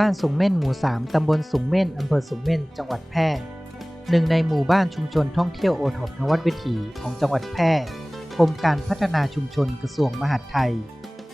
บ้านสูงเม่นหมู่ 3 ตำบลสูงเม่น อำเภอสูงเม่น จังหวัดแพร่หนึ่งในหมู่บ้านชุมชนท่องเที่ยวโอท็อปนวัดวิถีของจังหวัดแพร่กรมการพัฒนาชุมชนกระทรวงมหาดไทย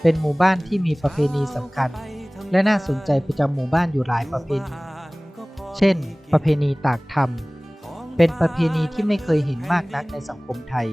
เป็นหมู่บ้านที่มีประเพณีสำคัญ และน่าสนใจประจำหมู่บ้านอยู่หลายประเพณี เช่น ประเพณีตากธรรม เป็นประเพณีที่ไม่เคยเห็นมากนักในสังคมไทย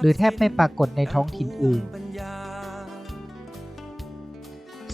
หรือแทบไม่ปรากฏในท้องถิ่นอื่น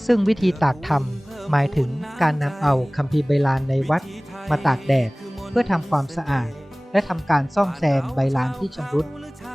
ซึ่งวิธีตากธรรม หมายถึงการนำเอาคัมภีร์ใบลานในวัดมาตากแดด เพื่อทำความสะอาด และทำการซ่อมแซมใบลานที่ชำรุด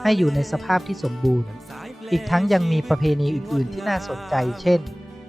ให้อยู่ในสภาพที่สมบูรณ์ อีกทั้งยังมีประเพณีอื่น ๆ ที่น่าสนใจ เช่น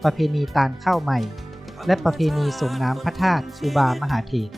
ประเพณีตาลข้าวใหม่ และประเพณีส่งน้ำพระธาตุอุบามหาเถร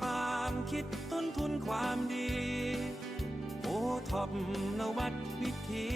ความคิดต้นทุนความดีโอท็อปนวัดวิถี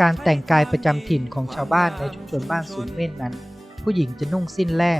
การแต่งกายประจำถิ่นของชาวบ้านในชุมชนบ้านสูงเม่นนั้น ผู้หญิงจะนุ่งสิ้นแล่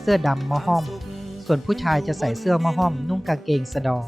เสื้อดำมะห้อม ส่วนผู้ชายจะใส่เสื้อมะห้อม นุ่งกางเกงสะดอง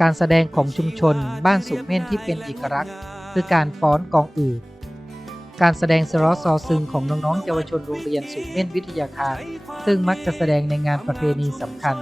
การแสดงของชุมชนบ้านสูงเม่นที่เป็นเอกลักษณ์ คือการฟ้อนกองอืดการแสดงสล้อซอซึงของน้องๆเยาวชนโรงเรียนสูงเม่นวิทยาคาร ซึ่งมักจะแสดงในงานประเพณีสำคัญ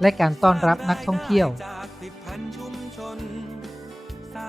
และการต้อนรับนักท่องเที่ยว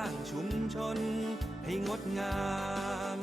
ร้างชุมชนให้งดงาม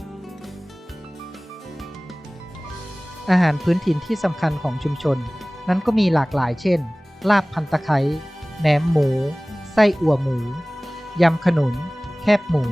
อาหารพื้นถิ่นที่สำคัญของชุมชน นั้นก็มีหลากหลายเช่น ลาบพันตะไคร้แหนมหมู ไส้อั่วหมู ยำขนุน แคบหมู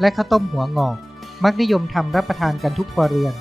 และข้าวต้มหัวงอก มักนิยมทำรับประทานกันทุกครัวเรือน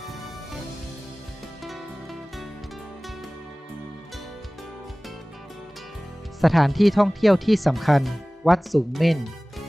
สถานที่ท่องเที่ยวที่สำคัญ วัดสูงเม่น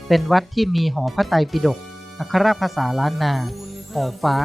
เป็นวัดที่มีหอพระไตรปิฎกอักขระภาษาล้านนาหอฟ้า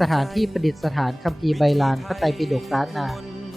สถานที่ประดิษฐานคัมภีร์ใบลานพระไตรปิฎกล้านนา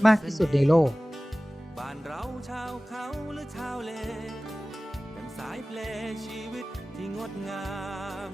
มากที่สุดในโลกบ้านเราชาวเขาหรือชาวเลเป็นสายเพลชีวิตที่งดงาม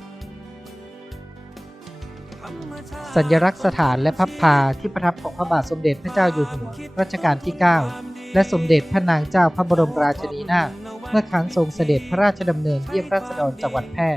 ธรรมชาติสัญลักษณ์สถานและพับพาที่ประทับของพระบาทสมเด็จพระเจ้าอยู่หัวรัชกาลที่ 9 และสมเด็จพระนางเจ้าพระบรมราชินีนาถเมื่อครั้งทรงเสด็จพระราชดำเนินเยี่ยมราษฎรจังหวัดแพร่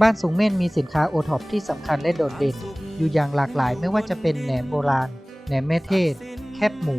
บ้านสูงเม่นมีสินค้าโอท็อปที่สำคัญและโดดเด่น อยู่อย่างหลากหลายไม่ว่าจะเป็นแหนมโบราณ แหนมแม่เทศ แคบหมู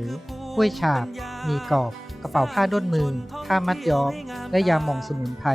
กล้วยฉาบ มีกรอบ กระเป๋าผ้าด้นมือ ผ้ามัดย้อม และยาหม่องสมุนไพร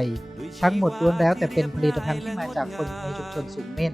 ทั้งหมดล้วนแล้วแต่เป็นผลิตภัณฑ์ที่มาจากคนในชุมชนสูงเม่น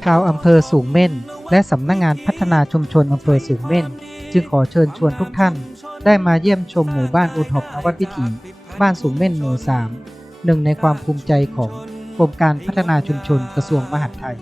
ชาวอำเภอสูงเม่น และสำนักงงานพัฒนาชุมชนอำเภอสูงเม่น จึงขอเชิญชวนทุกท่าน ได้มาเยี่ยมชมหมู่บ้านอุทบนวัดพิถี บ้านสูงเม่นหมู่ 3 หนึ่งในความภูมิใจของกรมการพัฒนาชุมชนกระทรวงมหาดไทย